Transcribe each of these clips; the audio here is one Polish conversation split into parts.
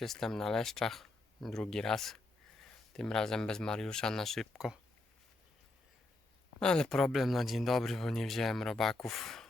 Jestem na Leszczach. Drugi raz. Tym razem bez Mariusza na szybko. Ale problem na dzień dobry, bo nie wziąłem robaków.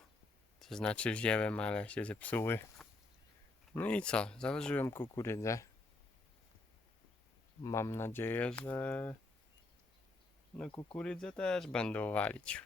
To znaczy wziąłem, ale się zepsuły. No i co? Założyłem kukurydzę. Mam nadzieję, że na kukurydzę też będą walić.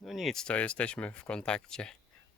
No nic, to jesteśmy w kontakcie.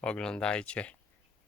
Oglądajcie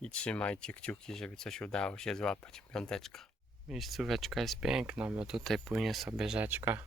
i trzymajcie kciuki, żeby coś udało się złapać. Piąteczka. Miejscóweczka jest piękna, bo tutaj płynie sobie rzeczka.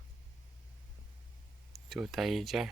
Tutaj idzie.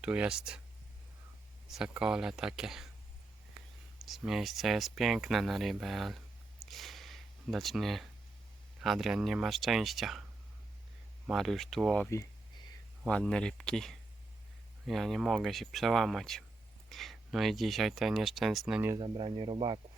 Tu jest zakole takie. Miejsce jest piękne na rybę, ale widocznie Adrian nie ma szczęścia. Mariusz tu łowi ładne rybki. Ja nie mogę się przełamać. No i dzisiaj te nieszczęsne niezabranie robaków.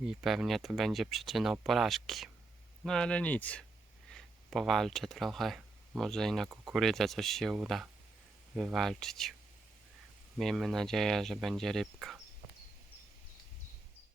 I pewnie to będzie przyczyną porażki. No ale nic. Powalczę trochę. Może i na kukurydzę coś się uda wywalczyć. Miejmy nadzieję, że będzie rybka.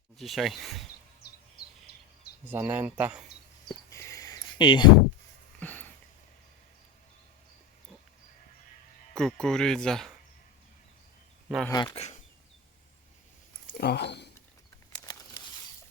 Dzisiaj zanęta i kukurydza na hak. O.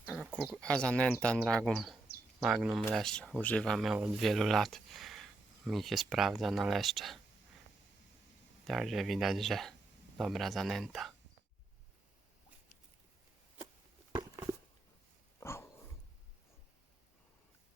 A ku- A zanęta Dragum Magnum Leszcz. Używam ją od wielu lat. Mi się sprawdza na leszcze. Także widać, że dobra zanęta.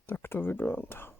Tak to wygląda.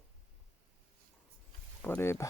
Po rybę.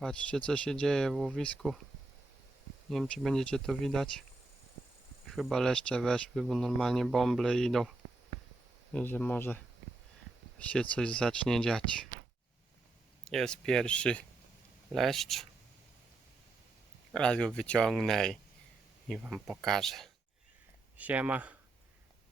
Patrzcie co się dzieje w łowisku. Nie wiem czy będziecie to widać. Chyba leszcze weszły, bo normalnie bąble idą. Że może się coś zacznie dziać. Jest pierwszy leszcz. Raz go wyciągnę i, i wam pokażę. Siema.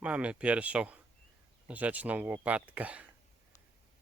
Mamy pierwszą rzeczną łopatkę.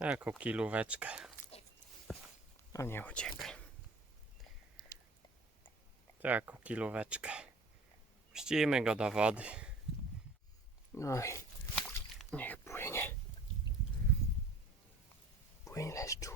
Jako kilóweczkę. O nie uciekaj. Taką kilóweczkę. Puścimy go do wody. No i niech płynie. Płyń leszczu.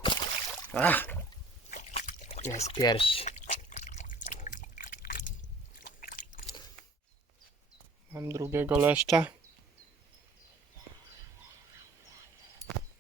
A! Jest pierwszy. Mam drugiego leszcza.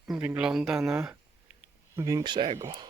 Wygląda na większego.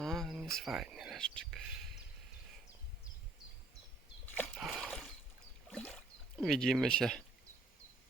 No, jest fajny. Widzimy się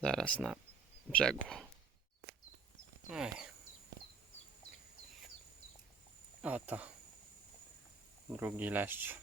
zaraz na brzegu. Ej. Oto drugi leszcz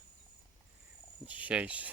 dzisiejszy.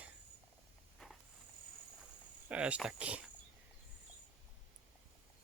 Też taki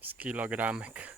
z kilogramek.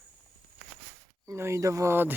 No i do wody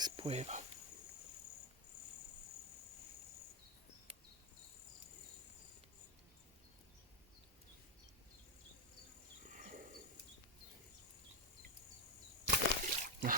spływał. No.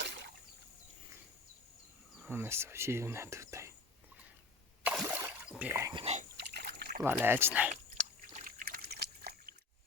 One są silne tutaj. Piękne. Waleczne.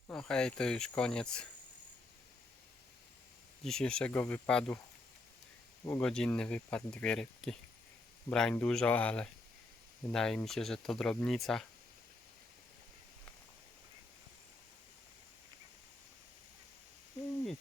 No hej, to już koniec dzisiejszego wypadu. Półgodzinny wypad, dwie rybki. Brań dużo, ale wydaje mi się, że to drobnica. No I nic.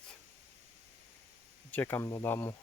Uciekam do domu.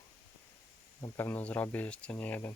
Na pewno zrobię jeszcze nie jeden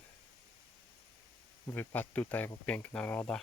wypad tutaj, bo piękna woda.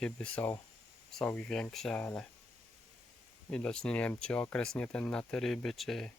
Ryby są, są i większe, ale widocznie nie wiem, czy okres nie ten na te ryby, czy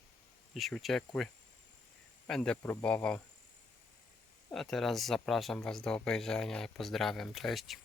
gdzieś uciekły. Będę próbował. A teraz zapraszam Was do obejrzenia i pozdrawiam. Cześć.